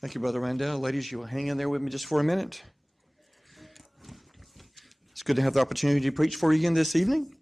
Thank you, Brother Randall. Ladies, you will hang in there with me just for a minute. It's good to have the opportunity to preach for you again this evening.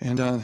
And uh,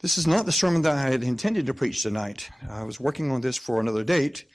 this is not the sermon that I had intended to preach tonight. I was working on this for another date.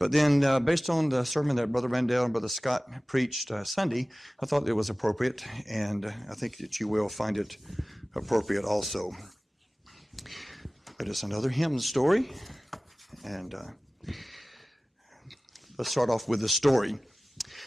But then, uh, based on the sermon that Brother Randall and Brother Scott preached uh, Sunday, I thought it was appropriate, and I think that you will find it appropriate also. It is another hymn story, and uh, Let's start off with the story.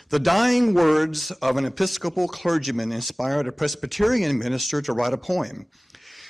The dying words of an Episcopal clergyman inspired a Presbyterian minister to write a poem.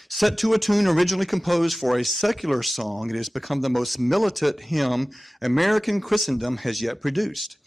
Set to a tune originally composed for a secular song, it has become the most militant hymn American Christendom has yet produced.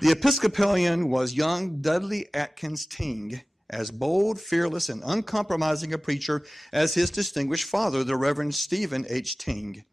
The Episcopalian was young Dudley Atkins Tyng, as bold, fearless, and uncompromising a preacher as his distinguished father, the Reverend Stephen H. Tyng.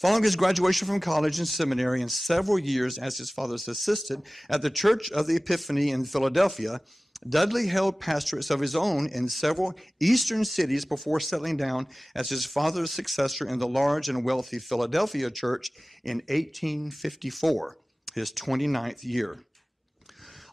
Following his graduation from college and seminary and several years as his father's assistant at the Church of the Epiphany in Philadelphia, Dudley held pastorates of his own in several eastern cities before settling down as his father's successor in the large and wealthy Philadelphia church in 1854, his 29th year.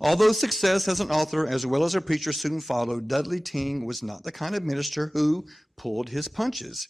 Although success as an author as well as a preacher soon followed, Dudley Tyng was not the kind of minister who pulled his punches.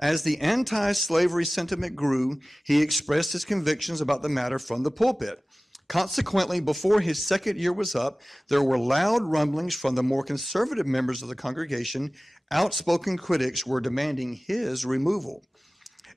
As the anti slavery sentiment grew, he expressed his convictions about the matter from the pulpit. Consequently, before his second year was up, there were loud rumblings from the more conservative members of the congregation. Outspoken critics were demanding his removal.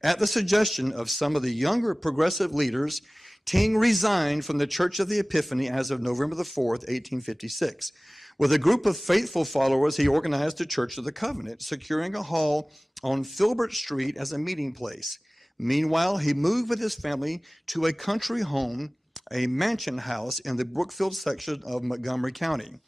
At the suggestion of some of the younger progressive leaders, Tyng resigned from the Church of the Epiphany as of November the 4th, 1856. With a group of faithful followers, he organized the Church of the Covenant, securing a hall on Filbert Street as a meeting place. Meanwhile, he moved with his family to a country home, a mansion house in the Brookfield section of Montgomery County.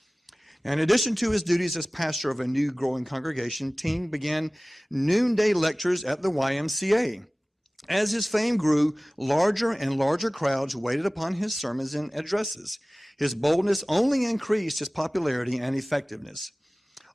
In addition to his duties as pastor of a new growing congregation, Tyng began noonday lectures at the YMCA. As his fame grew, larger and larger crowds waited upon his sermons and addresses. His boldness only increased his popularity and effectiveness.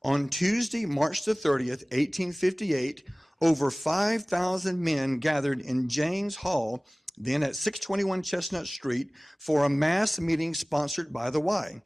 On Tuesday, March the 30th, 1858, over 5,000 men gathered in Jayne's Hall, then at 621 Chestnut Street, for a mass meeting sponsored by the Y.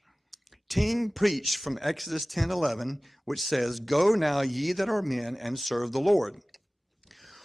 Tyng preached from Exodus 10:11, which says, "Go now, ye that are men, and serve the Lord."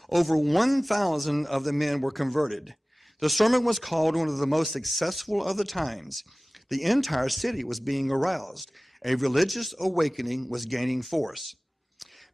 Over 1,000 of the men were converted. The sermon was called one of the most successful of the times. The entire city was being aroused. A religious awakening was gaining force.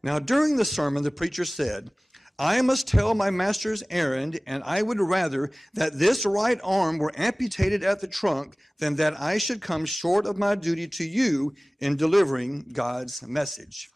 Now, during the sermon, the preacher said, I must tell my master's errand, and I would rather that this right arm were amputated at the trunk than that I should come short of my duty to you in delivering God's message.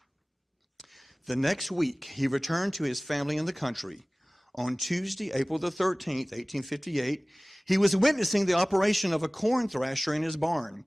The next week, he returned to his family in the country. On Tuesday, April the 13th, 1858, he was witnessing the operation of a corn thrasher in his barn.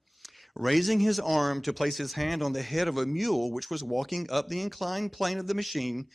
Raising his arm to place his hand on the head of a mule which was walking up the inclined plane of the machine,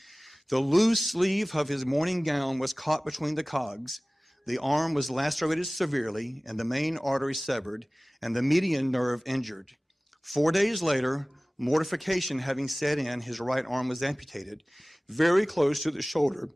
the loose sleeve of his morning gown was caught between the cogs. The arm was lacerated severely and the main artery severed and the median nerve injured. Four days later, mortification having set in, his right arm was amputated, very close to the shoulder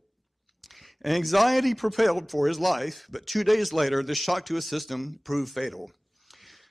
Anxiety prevailed for his life, but two days later, the shock to his system proved fatal.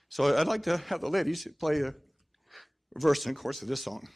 So I'd like to have the ladies play a verse in the course of this song.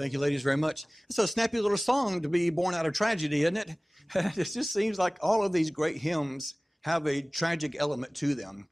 Thank you, ladies, very much. It's a snappy little song to be born out of tragedy, isn't it? it just seems like all of these great hymns have a tragic element to them,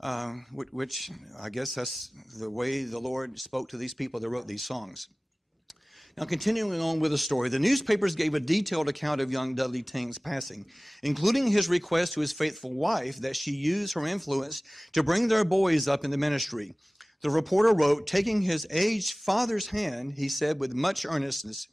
uh, which, which I guess that's the way the Lord spoke to these people that wrote these songs. Now, continuing on with the story, the newspapers gave a detailed account of young Dudley Tyng's passing, including his request to his faithful wife that she use her influence to bring their boys up in the ministry. The reporter wrote, taking his aged father's hand, he said with much earnestness,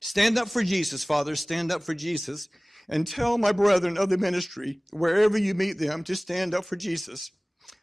Stand up for Jesus, Father, stand up for Jesus. and tell my brethren of the ministry, wherever you meet them, to stand up for Jesus.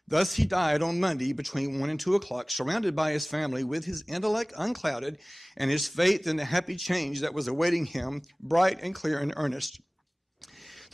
Thus he died on Monday between 1 and 2 o'clock, surrounded by his family, with his intellect unclouded and his faith in the happy change that was awaiting him, bright and clear and earnest.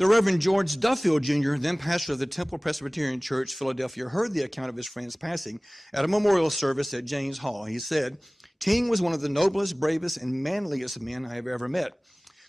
The Reverend George Duffield Jr., then pastor of the Temple Presbyterian Church, Philadelphia, heard the account of his friend's passing at a memorial service at Jayne's Hall. He said, Tyng was one of the noblest, bravest, and manliest men I have ever met.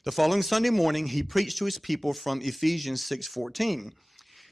The following Sunday morning, he preached to his people from Ephesians 6:14.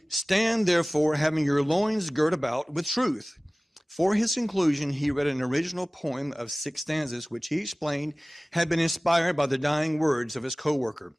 Stand therefore, having your loins girt about with truth. For his conclusion, he read an original poem of six stanzas, which he explained had been inspired by the dying words of his co-worker.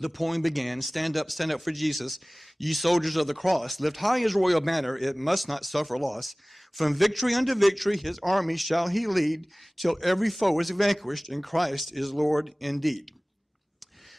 The poem began, Stand up, stand up for Jesus, ye soldiers of the cross. Lift high his royal banner, it must not suffer loss. From victory unto victory, his army shall he lead, till every foe is vanquished, and Christ is Lord indeed.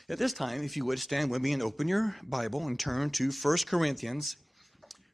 At this time, if you would stand with me and open your Bible and turn to 1 Corinthians,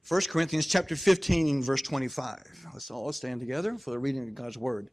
1 Corinthians chapter 15, verse 25. Let's all stand together for the reading of God's word.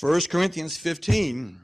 1 Corinthians 15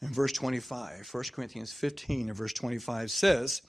and verse 25. 1 Corinthians 15 and verse 25 says,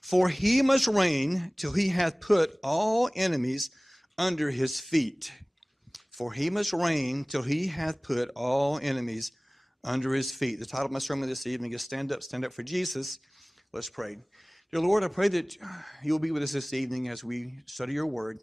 For he must reign till he hath put all enemies under his feet. For he must reign till he hath put all enemies under his feet. The title of my sermon this evening is Stand Up, Stand Up for Jesus. Let's pray. Dear Lord, I pray that you'll be with us this evening as we study your word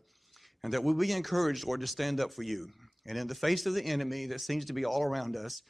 and that we'll be encouraged, Lord, to stand up for you. And in the face of the enemy that seems to be all around us,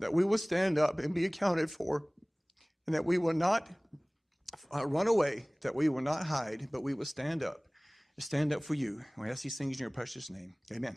that we will stand up and be accounted for, and that we will not uh, run away, that we will not hide, but we will stand up. Stand up for you. We ask these things in your precious name. Amen.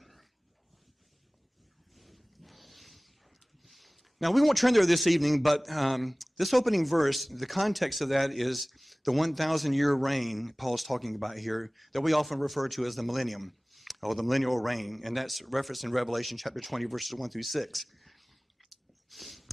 Now, we won't turn there this evening, but um, this opening verse, the context of that is the 1,000 year reign Paul's talking about here, that we often refer to as the millennium, or the millennial reign, and that's referenced in Revelation chapter 20, verses 1 through 6.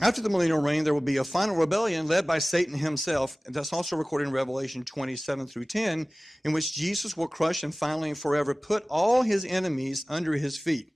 After the millennial reign, there will be a final rebellion led by Satan himself. And that's also recorded in Revelation 27 through 10, in which Jesus will crush and finally and forever put all his enemies under his feet.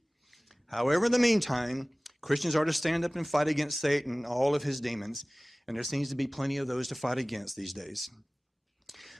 However, in the meantime, Christians are to stand up and fight against Satan, and all of his demons, and there seems to be plenty of those to fight against these days.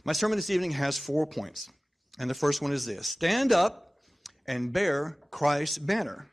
My sermon this evening has four points, and the first one is this Stand up and bear Christ's banner.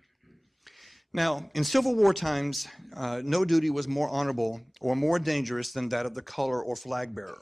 Now, in Civil War times, uh, no duty was more honorable or more dangerous than that of the color or flag bearer.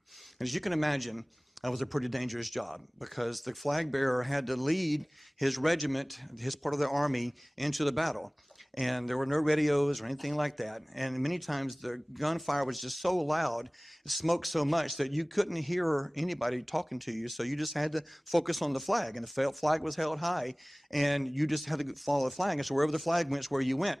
As you can imagine, that was a pretty dangerous job because the flag bearer had to lead his regiment, his part of the army, into the battle. And there were no radios or anything like that. And many times the gunfire was just so loud, smoke so much that you couldn't hear anybody talking to you. So you just had to focus on the flag. And the flag was held high, and you just had to follow the flag. And so wherever the flag went is where you went.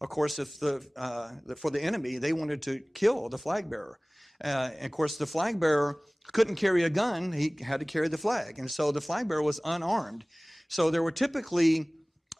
Of course, if the, uh, for the enemy, they wanted to kill the flag bearer. Uh, and of course, the flag bearer couldn't carry a gun, he had to carry the flag. And so the flag bearer was unarmed. So there were typically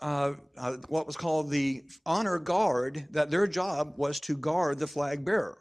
uh, uh, what was called the honor guard, that their job was to guard the flag bearer.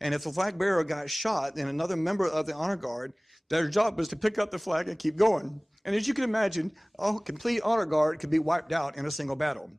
And if the flag bearer got shot, then another member of the honor guard, their job was to pick up the flag and keep going. And as you can imagine, a complete honor guard could be wiped out in a single battle.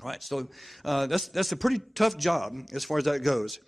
All right, so uh, that's, that's a pretty tough job as far as that goes.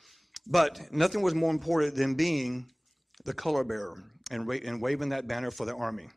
But nothing was more important than being the color bearer and, and waving that banner for the army.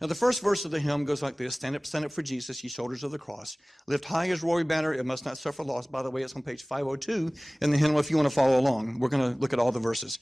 Now, the first verse of the hymn goes like this Stand up, stand up for Jesus, ye shoulders of the cross. Lift high his royal banner, it must not suffer loss. By the way, it's on page 502 in the hymn if you want to follow along. We're going to look at all the verses.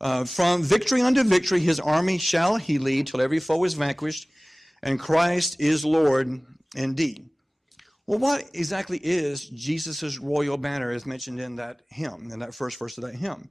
Uh, from victory unto victory, his army shall he lead till every foe is vanquished, and Christ is Lord indeed. Well, what exactly is Jesus' royal banner as mentioned in that hymn, in that first verse of that hymn?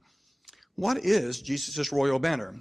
What is Jesus' royal banner?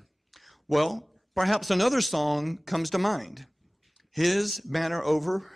Well, perhaps another song comes to mind. His banner over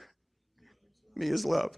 me is love.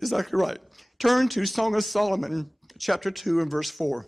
Exactly right. Turn to Song of Solomon, chapter 2 and verse 4.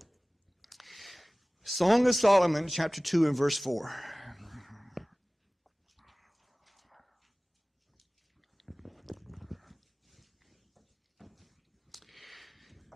Song of Solomon, chapter 2 and verse 4.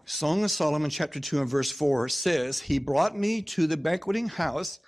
Song of Solomon, chapter 2 and verse 4 says, He brought me to the banqueting house,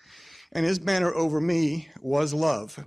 and his banner over me was love.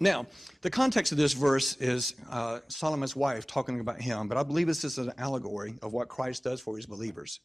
Now, the context of this verse is uh, Solomon's wife talking about him, but I believe this is an allegory of what Christ does for his believers.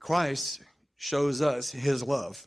Christ shows us his love.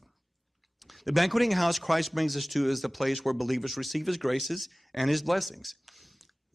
The banqueting house Christ brings us to is the place where believers receive his graces and his blessings.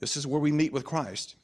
This is where we meet with Christ.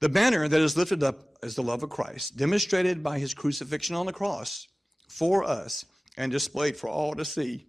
The banner that is lifted up is the love of Christ, demonstrated by his crucifixion on the cross for us and displayed for all to see.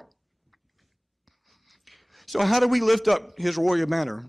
So, how do we lift up his royal banner?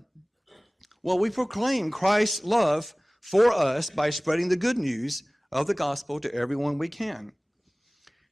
Well, we proclaim Christ's love for us by spreading the good news of the gospel to everyone we can.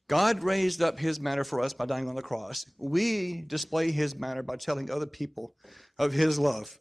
God raised up his banner for us by dying on the cross. We display his banner by telling other people of his love.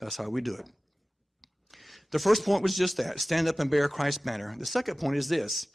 That's how we do it. The first point was just that stand up and bear Christ's banner. The second point is this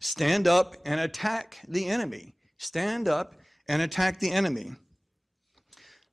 stand up and attack the enemy. Stand up and attack the enemy.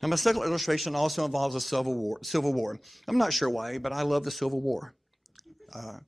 Now, my second illustration also involves a civil war. Civil war. I'm not sure why, but I love the Civil War. Uh,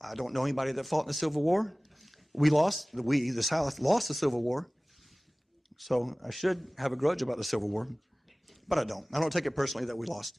I don't know anybody that fought in the Civil War. We lost, we, the South, lost the Civil War. So I should have a grudge about the Civil War, but I don't. I don't take it personally that we lost.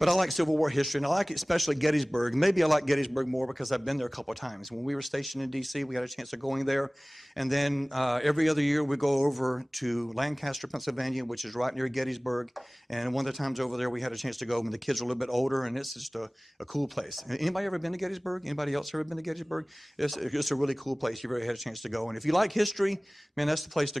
But I like Civil War history, and I like especially Gettysburg. Maybe I like Gettysburg more because I've been there a couple of times. When we were stationed in D.C., we had a chance of going there. And then uh, every other year, we go over to Lancaster, Pennsylvania, which is right near Gettysburg. And one of the times over there, we had a chance to go when the kids are a little bit older, and it's just a, a cool place. Anybody ever been to Gettysburg? Anybody else ever been to Gettysburg? It's, it's a really cool place. You've already had a chance to go. And if you like history, man, that's the place to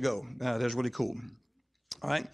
go. Uh, that's really cool. All right.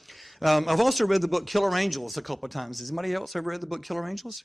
Um, I've also read the book Killer Angels a couple of times. Has anybody else ever read the book Killer Angels?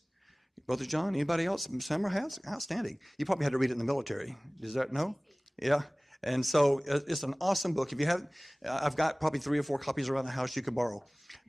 Brother John, anybody else? Summer has? Outstanding. You probably had to read it in the military. Does that no? Yeah. And so uh, it's an awesome book. If you have, uh, I've got probably three or four copies around the house you can borrow.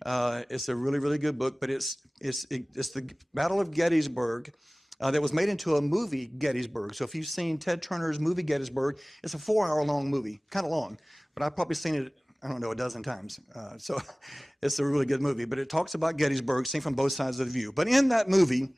Uh, it's a really, really good book, but it's it's it's the Battle of Gettysburg. Uh, that was made into a movie, Gettysburg. So if you've seen Ted Turner's movie Gettysburg, it's a four-hour-long movie, kind of long, but I've probably seen it I don't know, a dozen times. Uh, so it's a really good movie. But it talks about Gettysburg, seen from both sides of the view. But in that movie,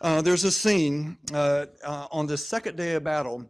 uh, there's a scene uh, uh on the second day of battle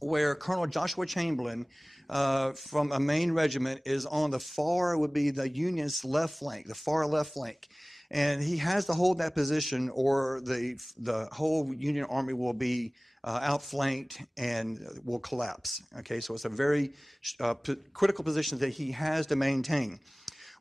where Colonel Joshua Chamberlain uh, from a Maine regiment is on the far, would be the Union's left flank, the far left flank. And he has to hold that position, or the, the whole Union Army will be uh, outflanked and will collapse. Okay, so it's a very uh, critical position that he has to maintain.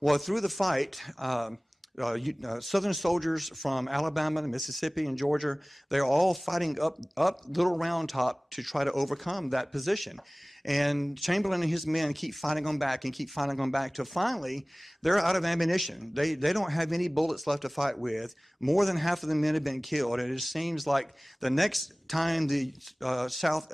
Well, through the fight, um, uh, uh, Southern soldiers from Alabama, Mississippi, and Georgia, they're all fighting up, up Little Round Top to try to overcome that position. And Chamberlain and his men keep fighting on back and keep fighting on back till finally they're out of ammunition. They, they don't have any bullets left to fight with. More than half of the men have been killed. And it seems like the next time the uh, South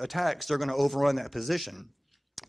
attacks, they're going to overrun that position.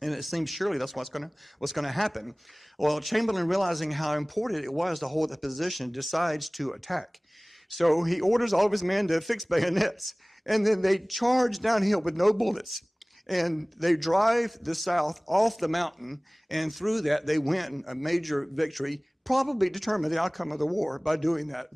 And it seems surely that's what's going to what's going to happen. Well, Chamberlain, realizing how important it was to hold the position, decides to attack. So he orders all of his men to fix bayonets, and then they charge downhill with no bullets and they drive the South off the mountain, and through that, they win a major victory, probably determine the outcome of the war by doing that.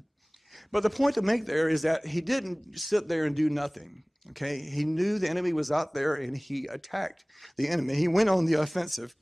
But the point to make there is that he didn't sit there and do nothing. Okay, he knew the enemy was out there and he attacked the enemy. He went on the offensive.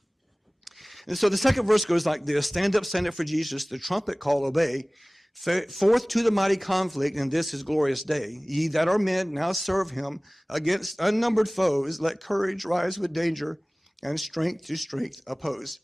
And so the second verse goes like this Stand up, stand up for Jesus, the trumpet call, obey. Forth to the mighty conflict, and this is glorious day. Ye that are men, now serve him against unnumbered foes. Let courage rise with danger, and strength to strength oppose.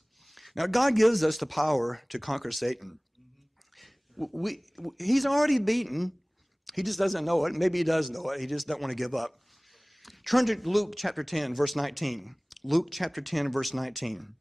Now, God gives us the power to conquer Satan. We, he's already beaten. He just doesn't know it. Maybe he does know it. He just doesn't want to give up. Turn to Luke chapter 10, verse 19. Luke chapter 10, verse 19.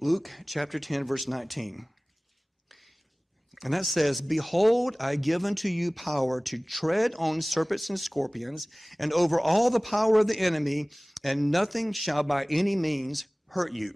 Luke chapter 10, verse 19. And that says, Behold, I give unto you power to tread on serpents and scorpions, and over all the power of the enemy, and nothing shall by any means hurt you.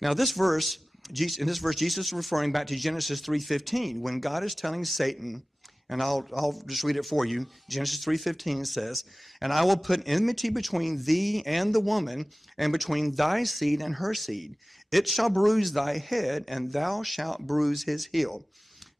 Now, this verse, in this verse, Jesus is referring back to Genesis 3:15, when God is telling Satan, and I'll, I'll just read it for you. Genesis 3:15 says, And I will put enmity between thee and the woman, and between thy seed and her seed. It shall bruise thy head, and thou shalt bruise his heel.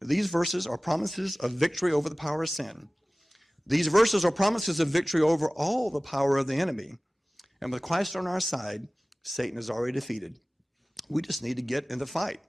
These verses are promises of victory over the power of sin. These verses are promises of victory over all the power of the enemy. And with Christ on our side, Satan is already defeated. We just need to get in the fight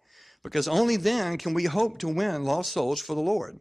because only then can we hope to win lost souls for the Lord.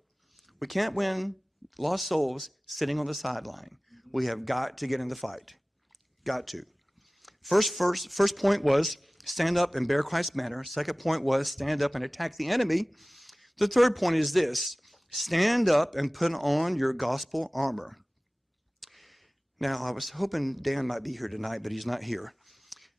We can't win lost souls sitting on the sideline. We have got to get in the fight. Got to. First, first, first point was stand up and bear Christ's banner. Second point was stand up and attack the enemy. The third point is this stand up and put on your gospel armor. Now, I was hoping Dan might be here tonight, but he's not here.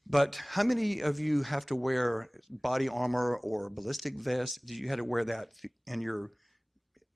But how many of you have to wear body armor or ballistic vest? Did you had to wear that in your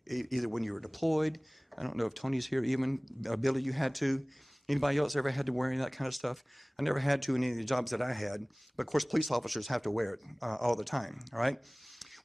either when you were deployed? I don't know if Tony's here. Even uh, Billy, you had to. Anybody else ever had to wear any of that kind of stuff? I never had to in any of the jobs that I had. But of course, police officers have to wear it uh, all the time. All right.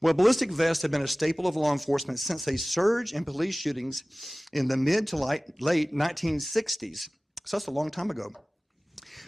Well, ballistic vests have been a staple of law enforcement since a surge in police shootings in the mid to late, late 1960s. So that's a long time ago.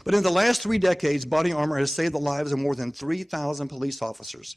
But in the last three decades, body armor has saved the lives of more than 3,000 police officers.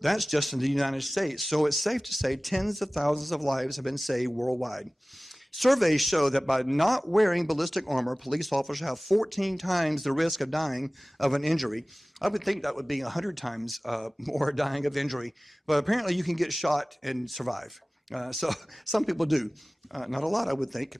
That's just in the United States. So it's safe to say tens of thousands of lives have been saved worldwide. Surveys show that by not wearing ballistic armor, police officers have 14 times the risk of dying of an injury. I would think that would be 100 times uh, more dying of injury, but apparently you can get shot and survive. Uh, so some people do. Uh, not a lot, I would think,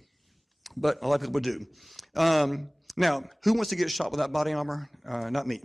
but a lot of people do. Um, now, who wants to get shot without body armor? Uh, not me.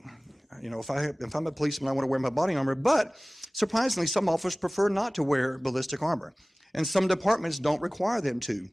You know, if, I, if I'm a policeman, I want to wear my body armor, but surprisingly, some officers prefer not to wear ballistic armor, and some departments don't require them to.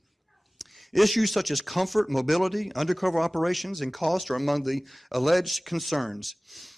Issues such as comfort, mobility, undercover operations, and cost are among the alleged concerns.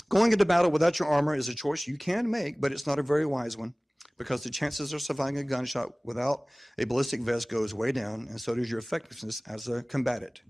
Going into battle without your armor is a choice you can make, but it's not a very wise one because the chances of surviving a gunshot without a ballistic vest goes way down, and so does your effectiveness as a combatant.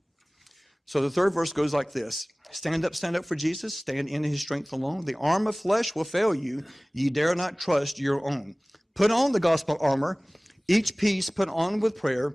So the third verse goes like this Stand up, stand up for Jesus, stand in his strength alone. The arm of flesh will fail you, ye dare not trust your own. Put on the gospel armor, each piece put on with prayer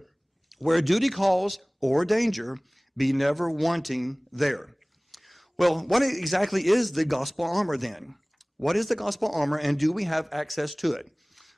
where duty calls or danger, be never wanting there. Well, what exactly is the gospel armor then? What is the gospel armor and do we have access to it?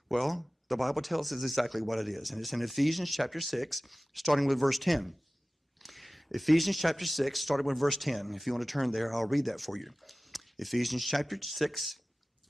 Well, the Bible tells us exactly what it is, and it's in Ephesians chapter 6, starting with verse 10. Ephesians chapter 6, starting with verse 10. If you want to turn there, I'll read that for you. Ephesians chapter 6,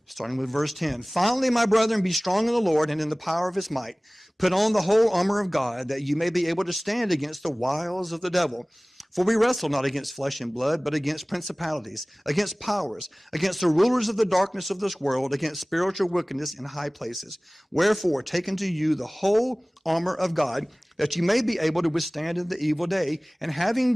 starting with verse 10. Finally, my brethren, be strong in the Lord and in the power of his might. Put on the whole armor of God, that you may be able to stand against the wiles of the devil. For we wrestle not against flesh and blood, but against principalities, against powers, against the rulers of the darkness of this world, against spiritual wickedness in high places. Wherefore, take unto you the whole armor of God, that you may be able to withstand in the evil day, and having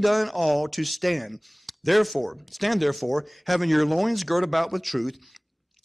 done all, to stand. Therefore, stand therefore, having your loins girt about with truth,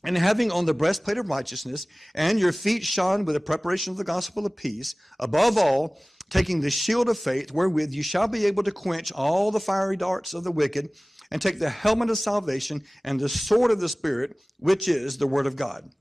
and having on the breastplate of righteousness, and your feet shod with the preparation of the gospel of peace, above all, taking the shield of faith, wherewith you shall be able to quench all the fiery darts of the wicked, and take the helmet of salvation and the sword of the Spirit, which is the word of God.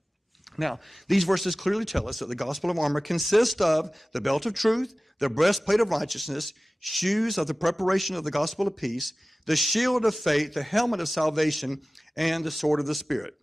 Now, these verses clearly tell us that the gospel of armor consists of the belt of truth, the breastplate of righteousness, shoes of the preparation of the gospel of peace, the shield of faith, the helmet of salvation, and the sword of the Spirit.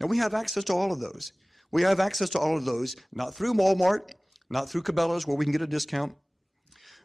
Now, we have access to all of those. We have access to all of those, not through Walmart, not through Cabela's where we can get a discount,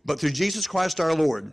but through Jesus Christ our Lord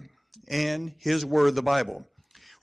and His Word, the Bible.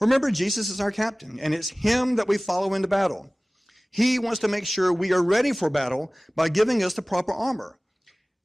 Remember, Jesus is our captain, and it's Him that we follow into battle. He wants to make sure we are ready for battle by giving us the proper armor.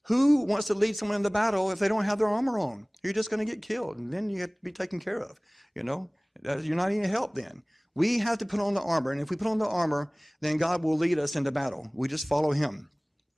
Who wants to lead someone in the battle if they don't have their armor on? You're just going to get killed, and then you have to be taken care of. You know, you're not any help then. We have to put on the armor, and if we put on the armor, then God will lead us into battle. We just follow Him.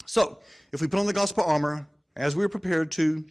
So, if we put on the gospel armor, as we are prepared to,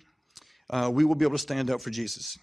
uh, we will be able to stand up for Jesus.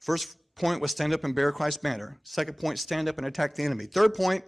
First point was stand up and bear Christ's banner. Second point, stand up and attack the enemy. Third point,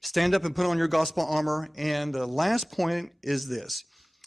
stand up and put on your gospel armor. And the last point is this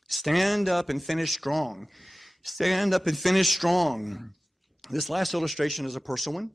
stand up and finish strong. Stand up and finish strong. This last illustration is a personal one.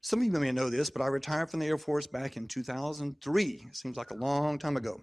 Some of you may know this, but I retired from the Air Force back in 2003. It seems like a long time ago.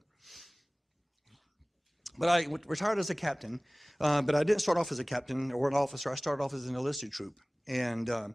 But I retired as a captain, uh, but I didn't start off as a captain or an officer. I started off as an enlisted troop. And uh,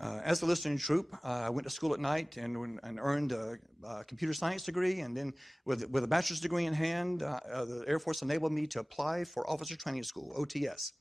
uh, as a enlisted troop, uh, I went to school at night and, and earned a, a, computer science degree. And then, with, with a bachelor's degree in hand, uh, uh, the Air Force enabled me to apply for officer training school, OTS.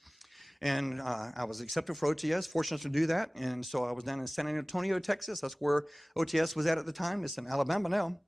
And I was accepted for OTS, fortunate to do that. And so I was down in San Antonio, Texas. That's where OTS was at at the time. It's in Alabama now.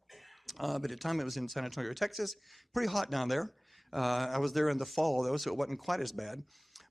Uh, but at the time it was in San Antonio, Texas. Pretty hot down there. Uh, I was there in the fall though, so it wasn't quite as bad.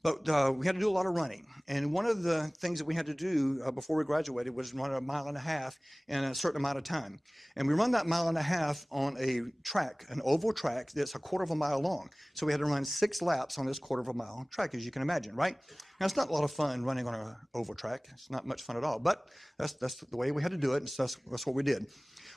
But uh, we had to do a lot of running. And one of the things that we had to do uh, before we graduated was run a mile and a half in a certain amount of time. And we run that mile and a half on a track, an oval track that's a quarter of a mile long. So we had to run six laps on this quarter of a mile track, as you can imagine, right? Now, it's not a lot of fun running on an oval track. It's not much fun at all. But that's, that's the way we had to do it, and so that's, that's what we did.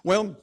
Well,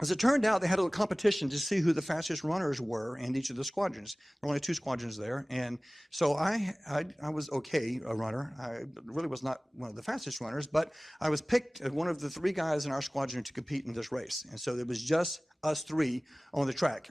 as it turned out, they had a competition to see who the fastest runners were in each of the squadrons. There were only two squadrons there, and so I, I, I was okay a runner. I really was not one of the fastest runners, but I was picked as one of the three guys in our squadron to compete in this race. And so it was just us three on the track,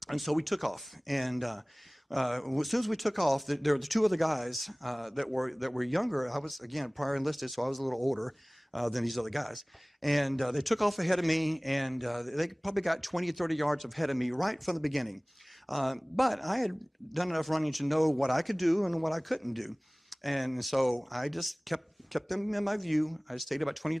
and so we took off. And uh, uh, as soon as we took off, there were the two other guys uh, that were that were younger. I was again prior enlisted, so I was a little older uh, than these other guys. And uh, they took off ahead of me, and uh, they probably got 20 or 30 yards ahead of me right from the beginning. Uh, but I had done enough running to know what I could do and what I couldn't do. And so I just kept kept them in my view. I stayed about 20,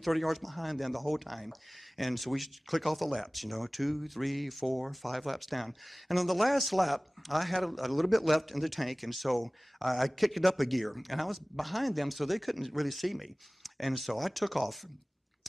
30 yards behind them the whole time. And so we click off the laps, you know, two, three, four, five laps down. And on the last lap, I had a, a little bit left in the tank, and so I, I kicked it up a gear. And I was behind them, so they couldn't really see me. And so I took off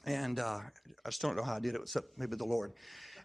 and uh, I just don't know how I did it, except maybe the Lord.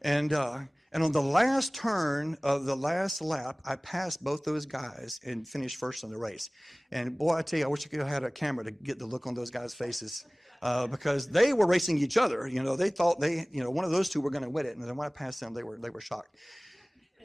And, uh, and on the last turn of the last lap, I passed both those guys and finished first in the race. And boy, I tell you, I wish I could have had a camera to get the look on those guys' faces uh, because they were racing each other. You know, they thought they, you know, one of those two were going to win it. And then when I passed them, they were, they were shocked.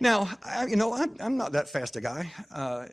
Now, I, you know, I'm, I'm, not that fast a guy. Uh,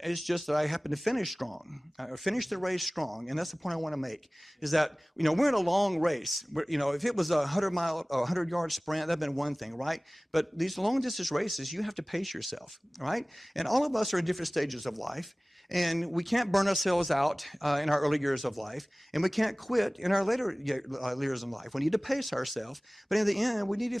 it's just that I happen to finish strong, I finish the race strong, and that's the point I want to make. Is that you know we're in a long race. We're, you know, if it was a hundred mile, a hundred yard sprint, that'd been one thing, right? But these long distance races, you have to pace yourself, right? And all of us are in different stages of life, and we can't burn ourselves out uh, in our early years of life, and we can't quit in our later uh, years of life. We need to pace ourselves, but in the end, we need to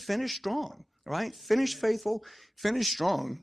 finish strong right? Finish faithful, finish strong.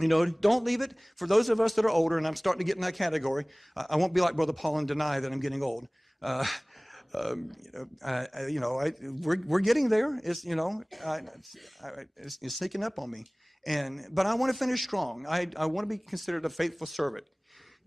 You know, don't leave it. For those of us that are older, and I'm starting to get in that category, I won't be like Brother Paul and deny that I'm getting old. Uh, um, you know, I, you know I, we're, we're getting there. It's, you know, I, it's, it's sneaking up on me. And, but I want to finish strong. I, I want to be considered a faithful servant.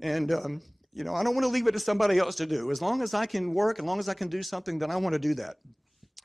And, um, you know, I don't want to leave it to somebody else to do. As long as I can work, as long as I can do something, then I want to do that.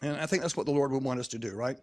And I think that's what the Lord would want us to do, right?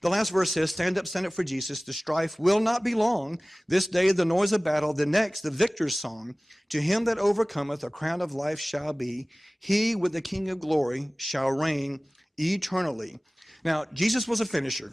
The last verse says, Stand up, stand up for Jesus. The strife will not be long. This day, the noise of battle. The next, the victor's song. To him that overcometh, a crown of life shall be. He with the King of glory shall reign eternally. Now, Jesus was a finisher,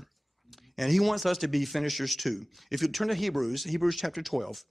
and he wants us to be finishers too. If you turn to Hebrews, Hebrews chapter 12,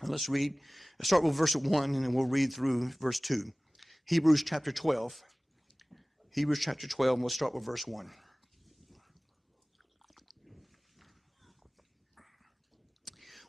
and let's read, start with verse 1, and then we'll read through verse 2. Hebrews chapter 12. Hebrews chapter 12, and we'll start with verse 1.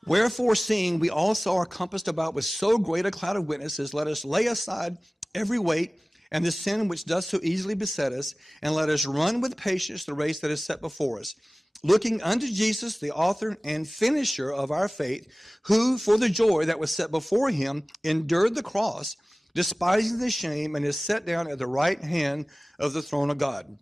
Wherefore, seeing we also are compassed about with so great a cloud of witnesses, let us lay aside every weight and the sin which does so easily beset us, and let us run with patience the race that is set before us, looking unto Jesus, the author and finisher of our faith, who, for the joy that was set before him, endured the cross, despising the shame, and is set down at the right hand of the throne of God.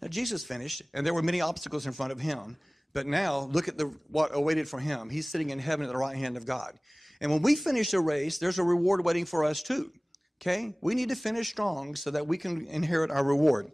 Now, Jesus finished, and there were many obstacles in front of him. But now look at the, what awaited for him. He's sitting in heaven at the right hand of God. And when we finish the race, there's a reward waiting for us too. Okay? We need to finish strong so that we can inherit our reward.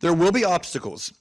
There will be obstacles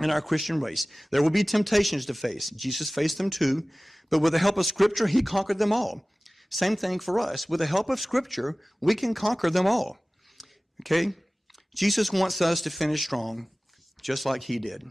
in our Christian race. There will be temptations to face. Jesus faced them too, but with the help of Scripture, he conquered them all. Same thing for us. With the help of Scripture, we can conquer them all. Okay? Jesus wants us to finish strong, just like he did.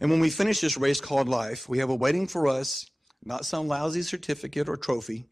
And when we finish this race called life, we have a waiting for us, not some lousy certificate or trophy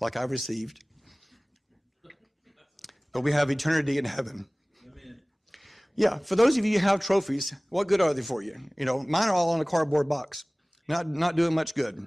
like I've received, but we have eternity in heaven. Yeah, for those of you who have trophies, what good are they for you? You know, mine are all in a cardboard box, not, not doing much good.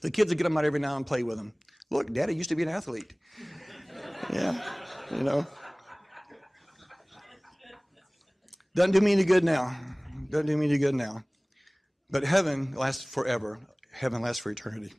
The kids will get them out every now and play with them. Look, Daddy used to be an athlete. yeah, you know. Doesn't do me any good now. Doesn't do me any good now. But heaven lasts forever. Heaven lasts for eternity.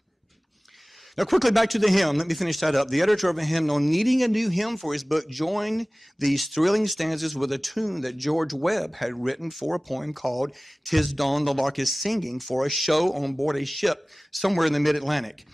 Now, quickly back to the hymn. Let me finish that up. The editor of a hymnal, needing a new hymn for his book, joined these thrilling stanzas with a tune that George Webb had written for a poem called Tis Dawn the Lark is Singing for a show on board a ship somewhere in the mid Atlantic.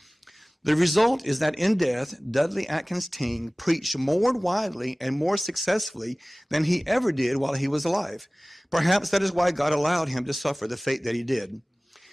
The result is that in death, Dudley Atkins Tyng preached more widely and more successfully than he ever did while he was alive. Perhaps that is why God allowed him to suffer the fate that he did.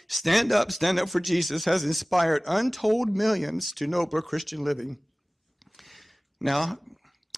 Stand Up, Stand Up for Jesus has inspired untold millions to nobler Christian living. Now,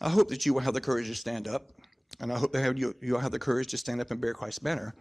I hope that you will have the courage to stand up, and I hope that you, you'll have the courage to stand up and bear Christ's banner.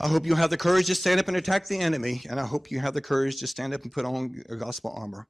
I hope you'll have the courage to stand up and attack the enemy, and I hope you have the courage to stand up and put on a gospel armor.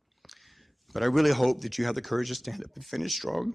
But I really hope that you have the courage to stand up and finish strong.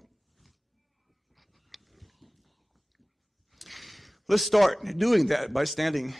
Let's start doing that by standing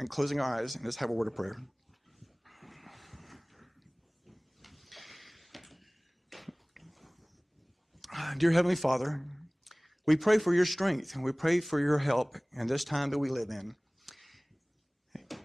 and closing our eyes and let's have a word of prayer. Dear Heavenly Father, we pray for your strength and we pray for your help in this time that we live in.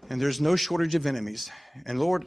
And there's no shortage of enemies. And Lord,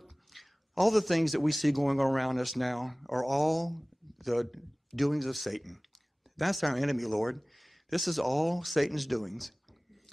all the things that we see going around us now are all the doings of Satan. That's our enemy, Lord. This is all Satan's doings.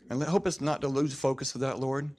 And help us hope it's not to lose focus of that, Lord.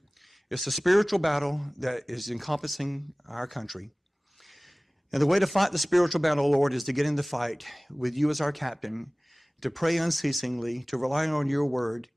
It's a spiritual battle that is encompassing our country. And the way to fight the spiritual battle, Lord, is to get in the fight with you as our captain, to pray unceasingly, to rely on your word,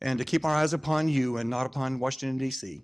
and to keep our eyes upon you and not upon Washington, D.C.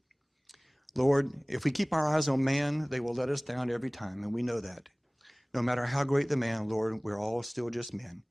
Lord, if we keep our eyes on man, they will let us down every time, and we know that. No matter how great the man, Lord, we're all still just men.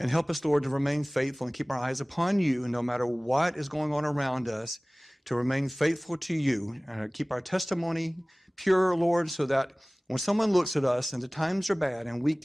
And help us, Lord, to remain faithful and keep our eyes upon you, no matter what is going on around us, to remain faithful to you and keep our testimony pure, Lord, so that when someone looks at us and the times are bad and we,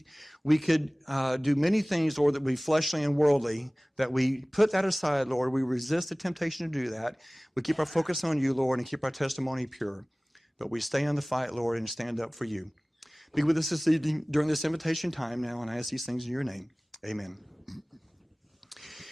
we could uh, do many things, Lord, that we fleshly and worldly, that we put that aside, Lord. We resist the temptation to do that. We keep our focus on you, Lord, and keep our testimony pure. But we stay in the fight, Lord, and stand up for you. Be with us this evening during this invitation time now, and I ask these things in your name. Amen.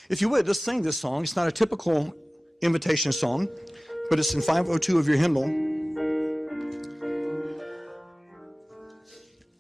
If you would, just sing this song. It's not a typical invitation song, but it's in 502 of your hymnal.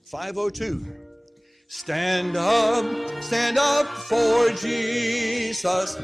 502. Stand up, stand up for Jesus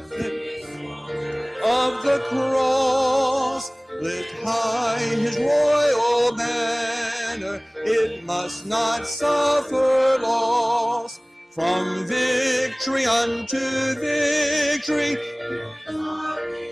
of the cross. Lift high his royal banner, it must not suffer loss. From victory unto victory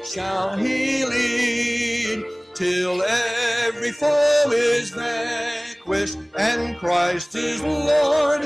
shall he lead till every foe is vanquished and Christ is Lord.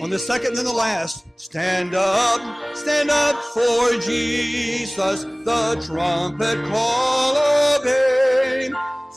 On the second and the last, stand up, stand up for Jesus, the trumpet call obey.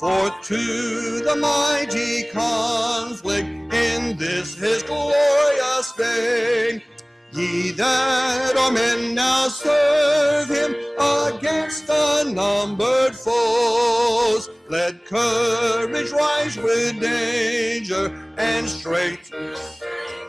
Forth to the mighty conflict in this his glorious day. Ye that are men now serve him against unnumbered foes. Let courage rise with danger and straight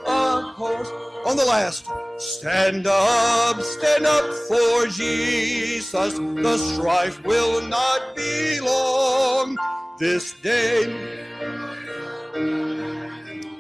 oppose. On the last, stand up, stand up for Jesus. The strife will not be long this day.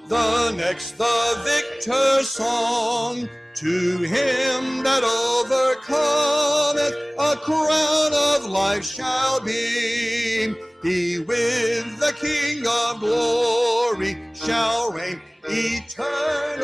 The next, the victor song. To him that overcometh, a crown of life shall be. He with the King of glory shall reign eternally.